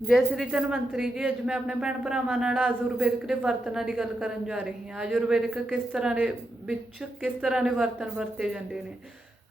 ਜੈ ਸ੍ਰੀ ਧਨਵੰਤਰੀ ਜੀ, ਅੱਜ ਮੈਂ ਆਪਣੇ ਭੈਣ ਭਰਾਵਾਂ ਨਾਲ ਆਯੁਰਵੈਦਿਕ ਦੇ ਵਰਤਨਾਂ ਦੀ ਗੱਲ ਕਰਨ ਜਾ ਰਹੀ ਹਾਂ। ਆਯੁਰਵੈਦਿਕ ਕਿਸ ਤਰ੍ਹਾਂ ਦੇ ਵਿੱਚ, ਕਿਸ ਤਰ੍ਹਾਂ ਦੇ ਵਰਤਨ ਵਰਤੇ ਜਾਂਦੇ ਨੇ?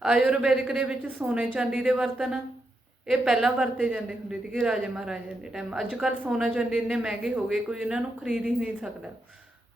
ਆਯੁਰਵੈਦਿਕ ਦੇ ਵਿੱਚ ਸੋਨੇ ਚਾਂਦੀ ਦੇ ਵਰਤਨ, ਇਹ ਪਹਿਲਾਂ ਵਰਤੇ ਜਾਂਦੇ ਹੁੰਦੇ ਸੀਗੇ ਰਾਜੇ ਮਹਾਰਾਜਿਆਂ ਦੇ ਟਾਈਮ ਅੱਜ ਕੱਲ ਸੋਨਾ ਚਾਂਦੀ ਇੰਨੇ ਮਹਿੰਗੇ ਹੋ ਗਏ, ਕੋਈ ਇਹਨਾਂ ਨੂੰ ਖਰੀਦ ਹੀ ਨਹੀਂ ਸਕਦਾ।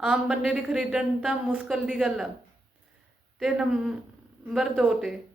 ਆਮ ਬੰਦੇ ਦੀ ਖਰੀਦਣ ਤਾਂ ਮੁਸ਼ਕਲ ਦੀ ਗੱਲ ਆ। ਤੇ ਨੰਬਰ 2 ਤੇ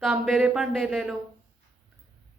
ਤਾਂਬੇ ਦੇ ਭਾਂਡੇ ਲੈ ਲਓ।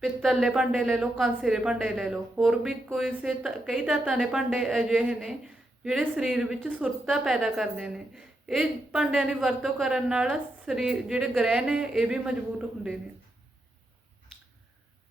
ਪਿੱਤਲ ਦੇ ਭਾਂਡੇ ਲੈ ਲਓ ਕਾਂਸੇ ਦੇ ਭਾਂਡੇ ਲੈ ਲਓ। ਹੋਰ ਵੀ ਕੋਈ ਸੇ ਧ- ਕਈ ਧਾਤਾਂ ਦੇ ਭਾਂਡੇ ਅਜਿਹੇ ਨੇ ਜਿਹੜੇ ਸਰੀਰ ਵਿੱਚ ਸੁਰਤਾ ਪੈਦਾ ਕਰਦੇ ਨੇ। ਇਹ ਭਾਂਡਿਆਂ ਦੀ ਵਰਤੋਂ ਕਰਨ ਨਾਲ ਸਰੀਰ ਜਿਹੜੇ ਗ੍ਰਹਿ ਨੇ, ਇਹ ਵੀ ਮਜ਼ਬੂਤ ਹੁੰਦੇ ਨੇ।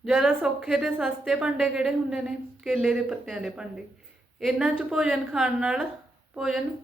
ਜ਼ਿਆਦਾ ਸੌਖੇ ਤੇ ਸਸਤੇ ਭਾਂਡੇ ਕਿਹੜੇ ਹੁੰਦੇ ਨੇ? ਕੇਲੇ ਦੇ ਪੱਤਿਆਂ ਦੇ ਭਾਂਡੇ। ਇਹਨਾਂ 'ਚ ਭੋਜਨ ਖਾਣ ਨਾਲ ਭੋਜਨ,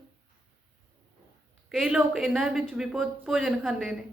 ਕਈ ਲੋਕ ਇਹਨਾਂ ਵਿੱਚ ਵੀ ਭੋ- ਭੋਜਨ ਖਾਂਦੇ ਨੇ।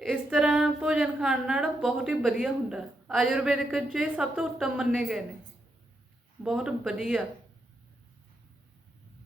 ਇਸ ਤਰ੍ਹਾਂ ਭੋਜਨ ਖਾਣ ਨਾਲ ਬਹੁਤ ਹੀ ਵਧੀਆ ਹੁੰਦਾ। ਆਯੁਰਵੈਦਿਕ 'ਚ ਇਹ ਸਭ ਤੋਂ ਉੱਤਮ ਮੰਨੇ ਗਏ ਨੇ। ਬਹੁਤ ਵਧੀਆ।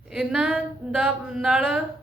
ਇਹਨਾਂ ਦਾ ਨਾਲ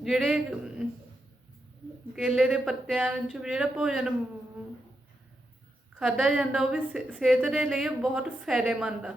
ਜਿਹੜੇ ਕੇਲੇ ਦੇ ਪੱਤਿਆਂ 'ਚ ਜਿਹੜਾ ਭੋਜਨ ਖਾਦਾ ਜਾਂਦਾ, ਉਹ ਵੀ ਸਿ- ਸਿਹਤ ਦੇ ਲਈ ਬਹੁਤ ਫਾਇਦੇਮੰਦ ਆ।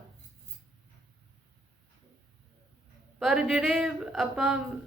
ਪਰ ਜਿਹੜੇ ਆਪਾਂ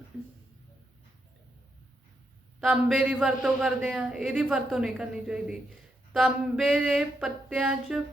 ਤਾਂਬੇ ਦੀ ਵਰਤੋਂ ਕਰਦੇ ਆ, ਇਹਦੀ ਵਰਤੋਂ ਨਹੀਂ ਕਰਨੀ ਚਾਹੀਦੀ। ਤਾਂਬੇ ਦੇ ਪੱਤਿਆਂ 'ਚ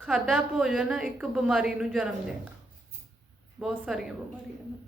ਖਾਦਾ ਭੋਜਨ ਇੱਕ ਬਿਮਾਰੀ ਨੂੰ ਜਨਮ ਦੇਣਾ। ਬਹੁਤ ਸਾਰੀਆਂ ਬਿਮਾਰੀਆਂ ਨੂੰ।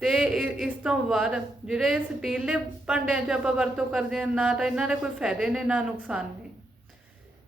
ਤੇ ਇਸ ਤੋਂ ਬਾਅਦ ਜਿਹੜੇ ਸਟੀਲ ਦੇ ਭਾਂਡਿਆਂ 'ਚ ਆਪਾਂ ਵਰਤੋਂ ਕਰਦੇ ਆ, ਨਾ ਤਾਂ ਇਹਨਾਂ ਦੇ ਕੋਈ ਫਾਇਦੇ ਨੇ, ਨਾ ਨੁਕਸਾਨ ਨੇ।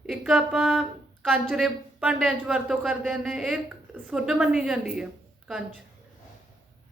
ਇੱਕ ਆਪਾਂ ਕੰਚ ਦੇ ਭਾਂਡਿਆਂ 'ਚ ਵਰਤੋਂ ਕਰਦੇ ਨੇ, ਇਹ ਸੁੱਧ ਮੰਨੀ ਜਾਂਦੀ ਹੈ, ਕੰਚ।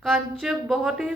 ਕੰਚ ਬਹੁਤ ਹੀ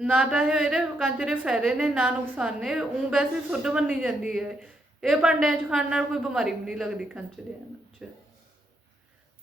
ਨਾ ਤਾਂ ਇਹ ਇਹਦੇ ਕੰਚਰੇ ਫਾਇਦੇ ਨੇ, ਨਾ ਨੁਕਸਾਨ ਨੇ ਉਹ ਵੈਸੇ ਸੁੱਧ ਮੰਨੀ ਜਾਂਦੀ ਹੈ। ਇਹ ਭਾਂਡਿਆਂ 'ਚ ਖਾਣ ਨਾਲ ਕੋਈ ਬਿਮਾਰੀ ਵੀ ਨਹੀਂ ਲੱਗਦੀ ਕੰਚਰਿਆਂ 'ਚ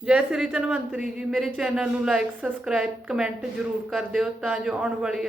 ਜੈ ਸ੍ਰੀ ਧਨਵੰਤਰੀ ਜੀ, ਮੇਰੇ ਚੈਨਲ ਨੂੰ ਲਾਈਕ ਸਬਸਕ੍ਰਾਈਬ ਕਮੈਂਟ ਜ਼ਰੂਰ ਕਰ ਦਿਓ ਤਾਂ ਜੋ ਆਉਣ ਵਾਲੀ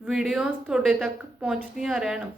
ਵੀਡੀਓਜ਼ ਤੁਹਾਡੇ ਤੱਕ ਪਹੁੰਚਦੀਆਂ ਰਹਿਣ।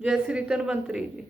ਜੈ ਸ੍ਰੀ ਧਨਵੰਤਰੀ ਜੀ।